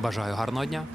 Бажаю гарного дня.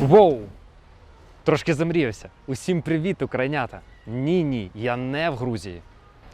Воу! Трошки замріявся. Усім привіт, українята! Ні, ні, я не в Грузії.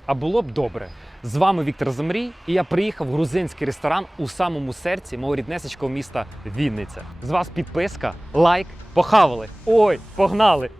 А було б добре. З вами Віктор Замрій, і я приїхав в грузинський ресторан у самому серці мого ріднесечкого міста Вінниця. З вас підписка, лайк, похавали. Ой, погнали!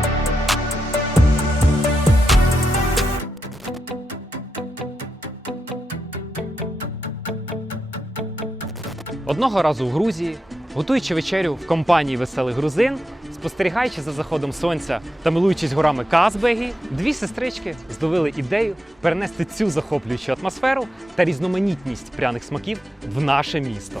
Одного разу в Грузії, готуючи вечерю в компанії веселих грузин, спостерігаючи за заходом сонця та милуючись горами Казбегі, дві сестрички здобули ідею перенести цю захоплюючу атмосферу та різноманітність пряних смаків в наше місто.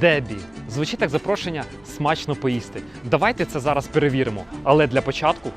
Дебі звучить як запрошення смачно поїсти. Давайте це зараз перевіримо. Але для початку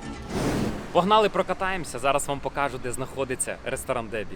погнали прокатаємося. Зараз вам покажу, де знаходиться ресторан Дебі.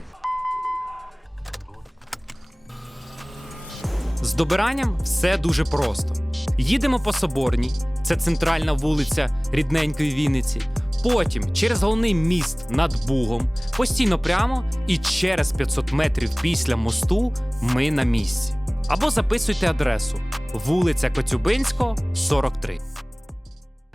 Добиранням все дуже просто. Їдемо по Соборній, це центральна вулиця рідненької Вінниці. Потім через головний міст над Бугом, постійно прямо, і через 500 метрів після мосту ми на місці. Або записуйте адресу вулиця Коцюбинського, 43.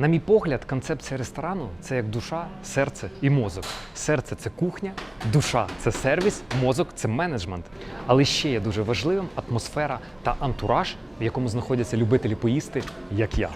На мій погляд, концепція ресторану це як душа, серце і мозок. Серце це кухня, душа це сервіс, мозок це менеджмент. Але ще є дуже важливим атмосфера та антураж, в якому знаходяться любителі поїсти, як я.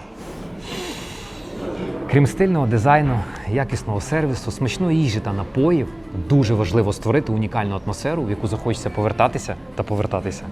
Крім стильного дизайну, якісного сервісу, смачної їжі та напоїв, дуже важливо створити унікальну атмосферу, в яку захочеться повертатися та повертатися.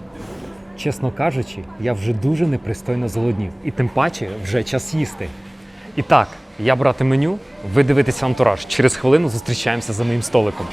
Чесно кажучи, я вже дуже непристойно зголоднів, і тим паче вже час їсти. І так, я брати меню, ви дивитеся антураж. Через хвилину зустрічаємося за моїм столиком.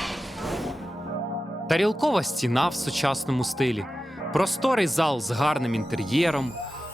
Тарілкова стіна в сучасному стилі, просторий зал з гарним інтер'єром,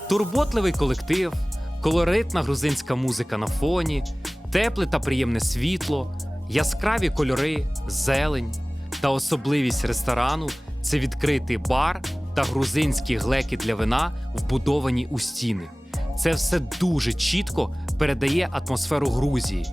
турботливий колектив, колоритна грузинська музика на фоні, тепле та приємне світло, яскраві кольори, зелень та особливість ресторану це відкритий бар та грузинські глеки для вина, вбудовані у стіни. Це все дуже чітко передає атмосферу Грузії.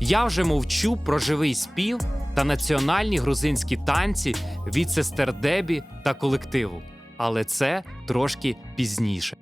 Я вже мовчу про живий спів та національні грузинські танці від сестер Дебі та колективу. Але це трошки пізніше.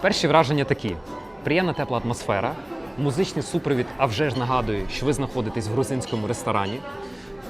Перші враження такі: приємна тепла атмосфера, музичний супровід, а вже ж нагадую, що ви знаходитесь в грузинському ресторані,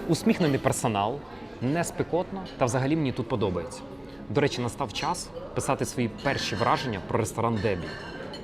усміхнений персонал, не спекотно та взагалі мені тут подобається. До речі, настав час писати свої перші враження про ресторан Дебі.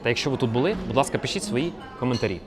Та якщо ви тут були, будь ласка, пишіть свої коментарі.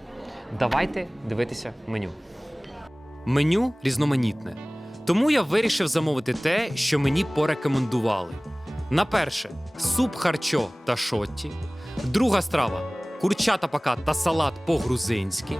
Давайте дивитися меню. Меню різноманітне. Тому я вирішив замовити те, що мені порекомендували. На перше суп харчо та шотті. Друга страва курчата пака та салат по-грузинськи.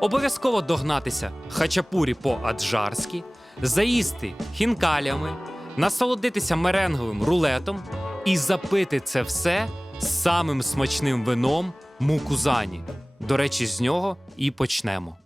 Обов'язково догнатися хачапурі по-аджарськи, заїсти хінкалями, насолодитися меренговим рулетом і запити це все самим смачним вином мукузані. До речі, з нього і почнемо.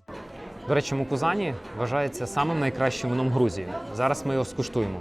До речі, мукузані вважається самим найкращим вином Грузії. Зараз ми його скуштуємо.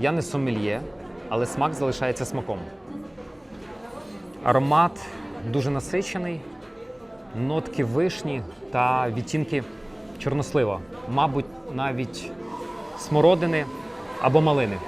Я не сомельє, але смак залишається смаком. Аромат дуже насичений, нотки вишні та відтінки чорнослива. Мабуть, навіть смородини або малини.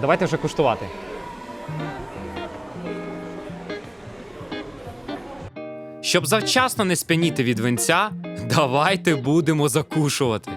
Давайте вже куштувати. Щоб завчасно не сп'яніти від винця, давайте будемо закушувати.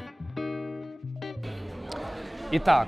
І так,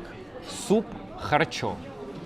суп харчо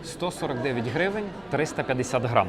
149 гривень 350 грам.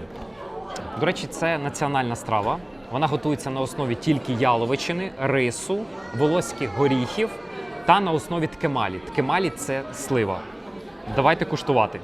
До речі, це національна страва. Вона готується на основі тільки яловичини, рису, волоських горіхів та на основі ткемалі. Ткемалі це слива. Давайте куштувати.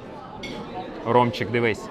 Ромчик, дивись.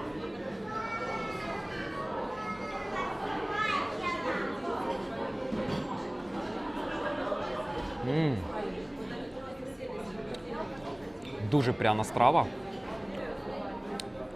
Дуже пряна страва.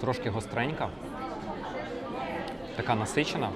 Трошки гостренька. така насичена.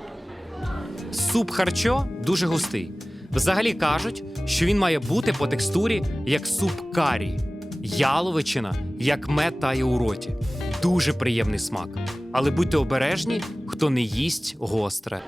Суп харчо дуже густий. Взагалі кажуть, що він має бути по текстурі як суп карі. Яловичина, як мед тає у роті. Дуже приємний смак. Але будьте обережні, хто не їсть гостре.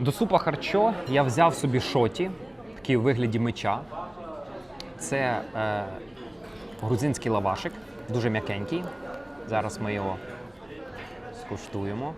До супа харчо я взяв собі шоті, такий у вигляді меча. Це е, грузинський лавашик, дуже м'якенький. Зараз ми його скуштуємо.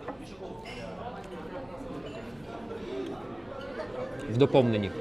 В доповненні.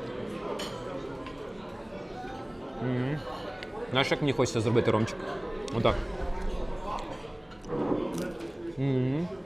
М. Знаєш, як мені хочеться зробити ромчик? Отак. М. І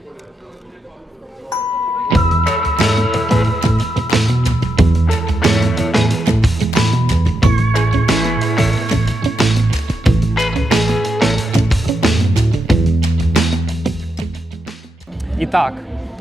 так,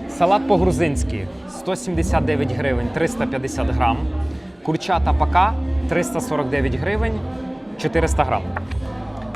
салат по-грузинськи 179 гривень 350 грам. Курчата пака 349 гривень 400 грам.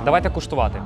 Давайте куштувати.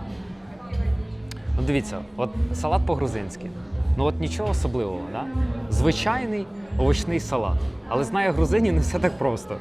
Ну, дивіться, от салат по-грузинськи. Ну от нічого особливого, да? звичайний овочний салат. Але знає грузині не все так просто.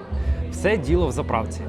Все діло в заправці.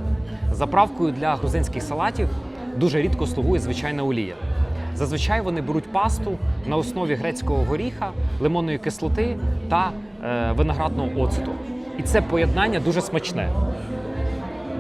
Заправкою для грузинських салатів дуже рідко слугує звичайна олія. Зазвичай вони беруть пасту на основі грецького горіха, лимонної кислоти та е, виноградного оцету. І це поєднання дуже смачне.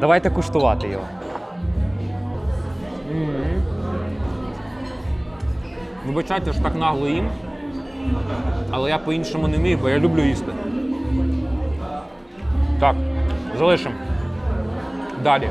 Давайте куштувати його. Вибачайте, що так нагло їм, але я по-іншому не вмію, бо я люблю їсти. Так, залишимо. Далі.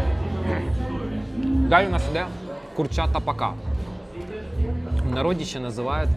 Далі у нас іде курчата пака. Народі ще називають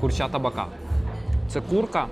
курчата бака. Це курка,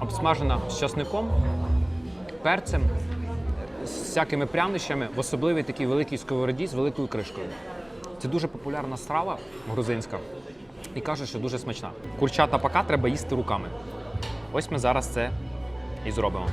обсмажена з часником, перцем, з всякими прянощами в особливій такій великій сковороді з великою кришкою. Це дуже популярна страва грузинська і кажуть, що дуже смачна. Курчата пака треба їсти руками. Ось ми зараз це і зробимо.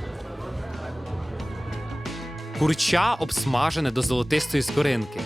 Курча обсмажене до золотистої скоринки.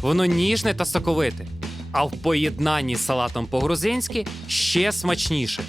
Воно ніжне та соковите. А в поєднанні з салатом по-грузинськи ще смачніше.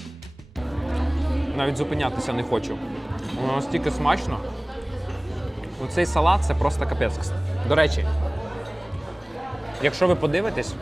Навіть зупинятися не хочу. Воно настільки смачно. Оцей салат це просто капець. До речі, якщо ви подивитесь,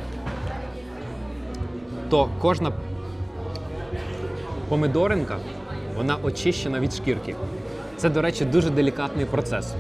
то кожна помидоринка вона очищена від шкірки. Це, до речі, дуже делікатний процес.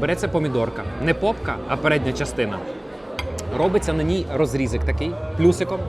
Береться помідорка, не попка, а передня частина. Робиться на ній розрізик такий, плюсиком,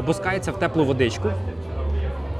опускається в теплу водичку,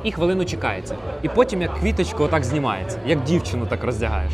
і хвилину чекається. І потім як квіточку отак знімається, як дівчину так роздягаєш.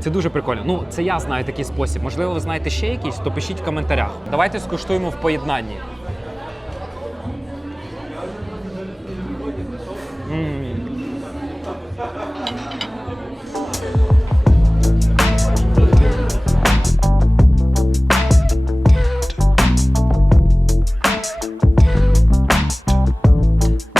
Це дуже прикольно. Ну, це я знаю такий спосіб. Можливо, ви знаєте ще якийсь, то пишіть в коментарях. Давайте скуштуємо в поєднанні.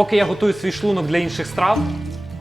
Поки я готую свій шлунок для інших страв,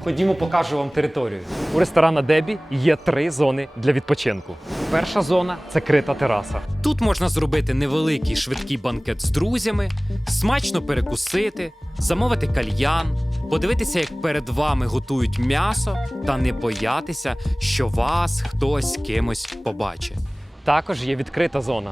ходімо покажу вам територію. У ресторана Дебі є три зони для відпочинку. Перша зона це крита тераса. Тут можна зробити невеликий швидкий банкет з друзями, смачно перекусити, замовити кальян, подивитися, як перед вами готують м'ясо, та не боятися, що вас хтось кимось побачить. Також є відкрита зона.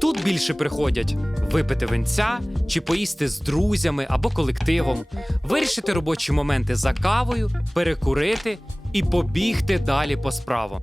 Тут більше приходять випити винця чи поїсти з друзями або колективом, вирішити робочі моменти за кавою, перекурити і побігти далі по справам.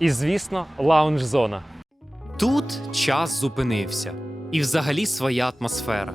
І, звісно, лаунж-зона. Тут час зупинився, і взагалі своя атмосфера.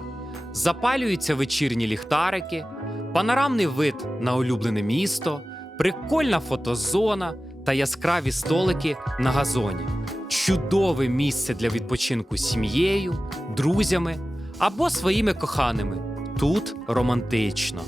Запалюються вечірні ліхтарики, панорамний вид на улюблене місто, прикольна фотозона та яскраві столики на газоні. Чудове місце для відпочинку з сім'єю, друзями або своїми коханими. Тут романтично.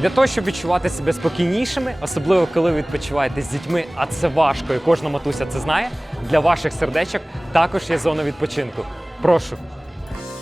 Для того, щоб відчувати себе спокійнішими, особливо коли ви відпочиваєте з дітьми, а це важко, і кожна матуся це знає. Для ваших сердечок також є зона відпочинку. Прошу.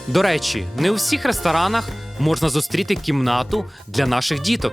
До речі, не у всіх ресторанах можна зустріти кімнату для наших діток.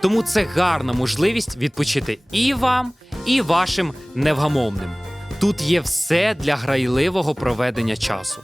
Тому це гарна можливість відпочити і вам, і вашим невгамовним. Тут є все для грайливого проведення часу.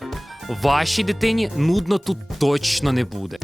Вашій дитині нудно тут точно не буде.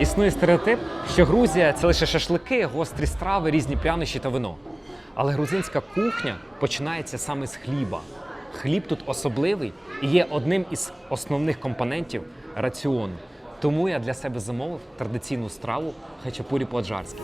Існує стереотип, що Грузія це лише шашлики, гострі страви, різні прянощі та вино. Але грузинська кухня починається саме з хліба. Хліб тут особливий і є одним із основних компонентів раціону. Тому я для себе замовив традиційну страву хачапурі по-аджарськи.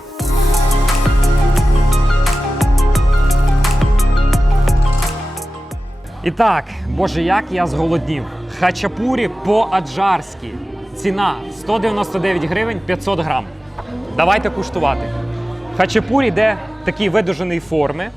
І так, боже, як я зголоднів. Хачапурі по-аджарськи. Ціна 199 гривень 500 грам. Давайте куштувати. Хачапурі йде такій видуженої форми,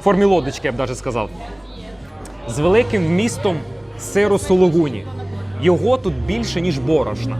в формі лодочки, я б навіть сказав, з великим вмістом сиру сулугуні. Його тут більше, ніж борошна.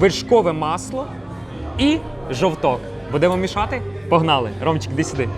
Вершкове масло і жовток. Будемо мішати? Погнали. Ромчик, іди сюди.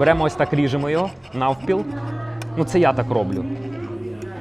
Беремо ось так ріжемо його навпіл. Ну, це я так роблю.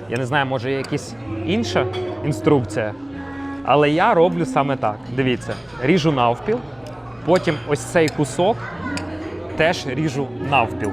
Я не знаю, може є якась інша інструкція. Але я роблю саме так. Дивіться, ріжу навпіл, потім ось цей кусок теж ріжу навпіл.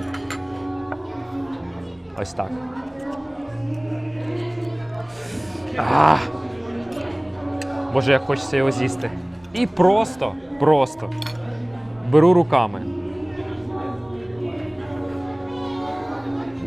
Ось так. А! Боже, як хочеться його з'їсти. І просто, просто беру руками.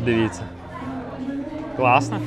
Дивіться. Класно.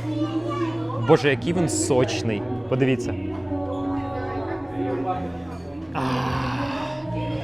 Боже, який він сочний. Подивіться.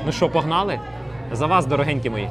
Ну що, погнали? За вас, дорогенькі мої.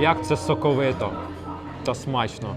Як це соковито та смачно.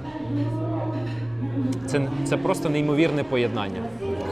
Це, це просто неймовірне поєднання.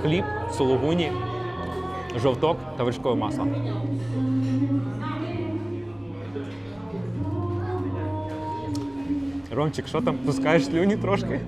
Хліб, сулугуні, жовток та вершкове масло. Ромчик, що там, пускаєш слюні трошки?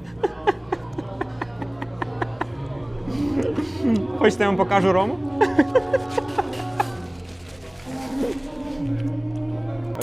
Хочете, я вам покажу Рому?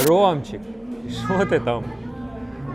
Ромчик, що ти там?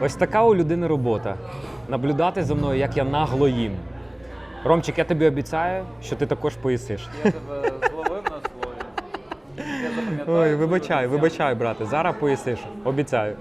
Ось така у людини робота. Наблюдати за мною, як я нагло їм. Ромчик, я тобі обіцяю, що ти також поїсиш. Я тебе зловив на слові. Я запам'ятаю. Ой, вибачай, вибачай, брате. Зараз поїсиш. Обіцяю.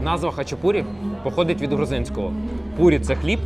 Назва хачапурі походить від грузинського. Пурі це хліб,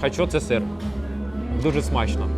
хачо це сир. Дуже смачно.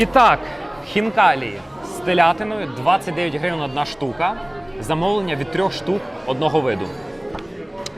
І так, хінкалі з телятиною 29 гривень одна штука. Замовлення від трьох штук одного виду.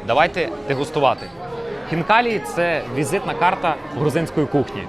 Давайте дегустувати. Хінкалі це візитна карта грузинської кухні.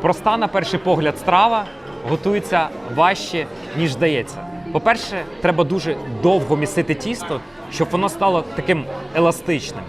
Проста, на перший погляд, страва готується важче, ніж здається. По-перше, треба дуже довго місити тісто, щоб воно стало таким еластичним.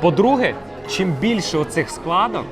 По-друге, чим більше оцих складок,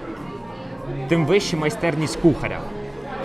тим вища майстерність кухаря.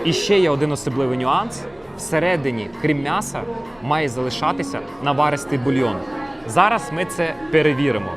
І ще є один особливий нюанс: всередині, крім м'яса, має залишатися наваристий бульйон. Зараз ми це перевіримо.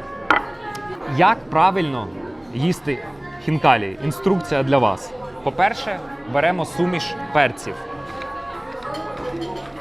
Як правильно їсти хінкалі? Інструкція для вас. По-перше, беремо суміш перців.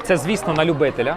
Це, звісно, на любителя.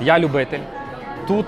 Я любитель. Тут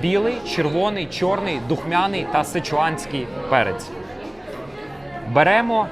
білий, червоний, чорний, духмяний та сичуанський перець. Беремо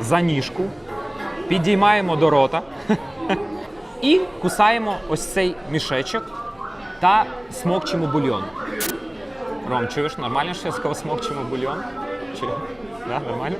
за ніжку, підіймаємо до рота і кусаємо ось цей мішечок та смокчимо бульйон. Ром, чуєш, нормально, що я сказав смокчимо бульйон? Чи... Да, нормально?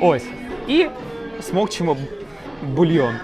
Ось. І смокчимо бульйон.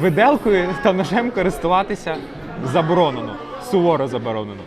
Виделкою та ножем користуватися заборонено. Суворо заборонено.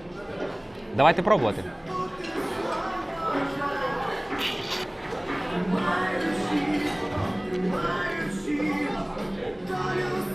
Давайте пробувати.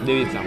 Дивіться.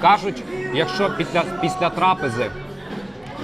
Кажуть, якщо після, після трапези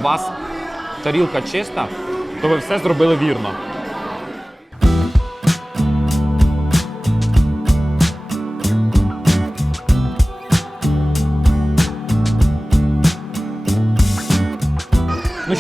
у вас тарілка чиста, то ви все зробили вірно.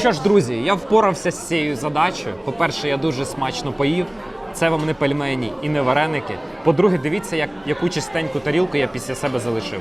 Що ж, друзі, я впорався з цією задачею. По-перше, я дуже смачно поїв. Це вам не пельмені і не вареники. По-друге, дивіться, як, яку чистеньку тарілку я після себе залишив.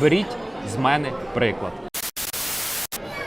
Беріть з мене приклад.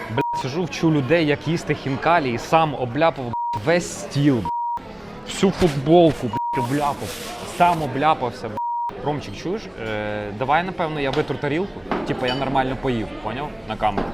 Блядь, сижу, вчу людей, як їсти хінкалі, і сам обляпав блядь, весь стіл. блядь. Всю футболку блядь, обляпав. Сам обляпався. блядь. Ромчик, чуєш? Е, давай, напевно, я витру тарілку. Типа я нормально поїв, поняв? На камеру.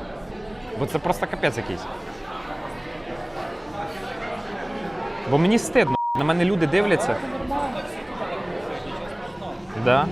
Бо це просто капець якийсь. Бо мені стидно. На мене люди дивляться. Да?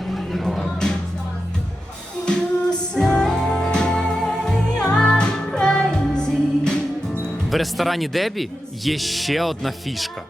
В ресторані Дебі є ще одна фішка.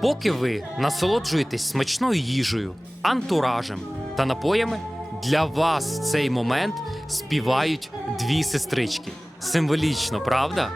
Поки ви насолоджуєтесь смачною їжею, антуражем та напоями, для вас в цей момент співають дві сестрички. Символічно, правда?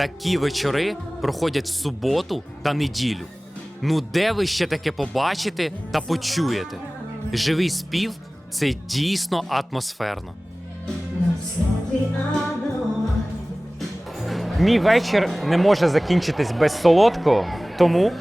Такі вечори проходять в суботу та неділю. Ну де ви ще таке побачите та почуєте? Живий спів це дійсно атмосферно. Мій вечір не може закінчитись без солодкого, тому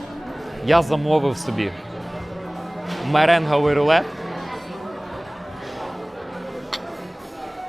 я замовив собі меренговий рулет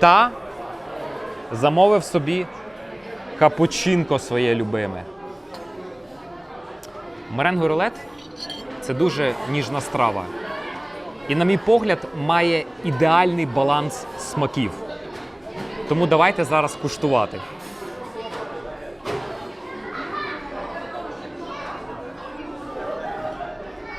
та замовив собі капучинко своє любиме. меренго рулет це дуже ніжна страва. І, на мій погляд, має ідеальний баланс смаків. Тому давайте зараз куштувати.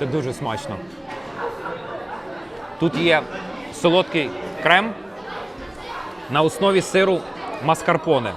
Це дуже смачно. Тут є солодкий крем на основі сиру маскарпоне.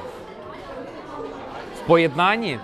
В поєднанні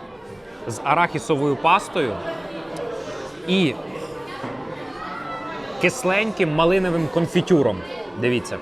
з арахісовою пастою і кисленьким малиновим конфітюром. Дивіться.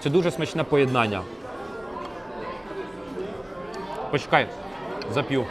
Це дуже смачне поєднання. Почекай, зап'ю.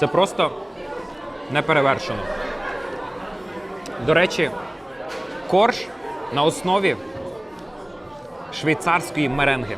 Це просто неперевершено. До речі, корж на основі швейцарської меренги.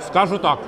Скажу так.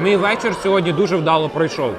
Мій вечір сьогодні дуже вдало пройшов.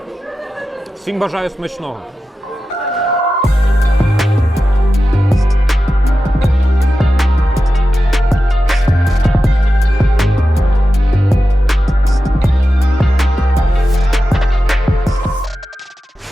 Всім бажаю смачного.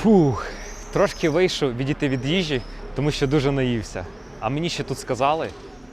Фух, трошки вийшов відійти від їжі, тому що дуже наївся. А мені ще тут сказали,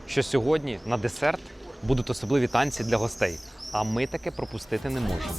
що сьогодні на десерт будуть особливі танці для гостей. А ми таке пропустити не можемо.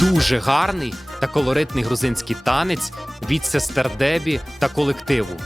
Дуже гарний та колоритний грузинський танець від сестер Дебі та колективу.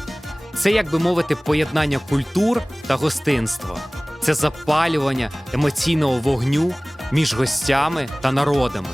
Це, як би мовити, поєднання культур та гостинства. Це запалювання емоційного вогню між гостями та народами.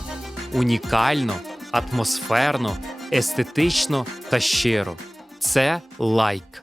Унікально, атмосферно, естетично та щиро. Це лайк.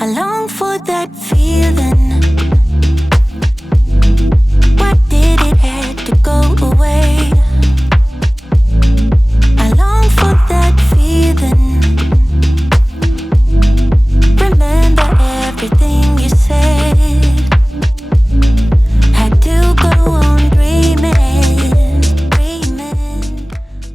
I long for that feeling.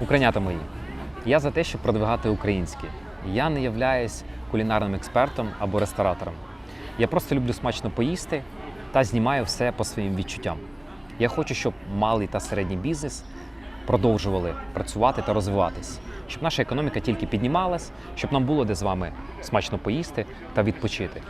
Українята мої, я за те, щоб продвигати українське. Я не являюсь кулінарним експертом або ресторатором. Я просто люблю смачно поїсти та знімаю все по своїм відчуттям. Я хочу, щоб малий та середній бізнес продовжували працювати та розвиватись, щоб наша економіка тільки піднімалась, щоб нам було де з вами смачно поїсти та відпочити.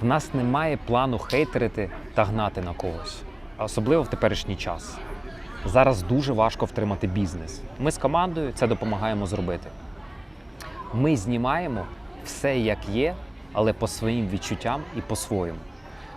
В нас немає плану хейтерити та гнати на когось, особливо в теперішній час. Зараз дуже важко втримати бізнес. Ми з командою це допомагаємо зробити. Ми знімаємо все як є, але по своїм відчуттям і по-своєму.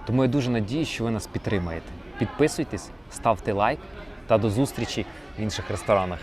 Тому я дуже надіюсь, що ви нас підтримаєте. Підписуйтесь, ставте лайк та до зустрічі в інших ресторанах.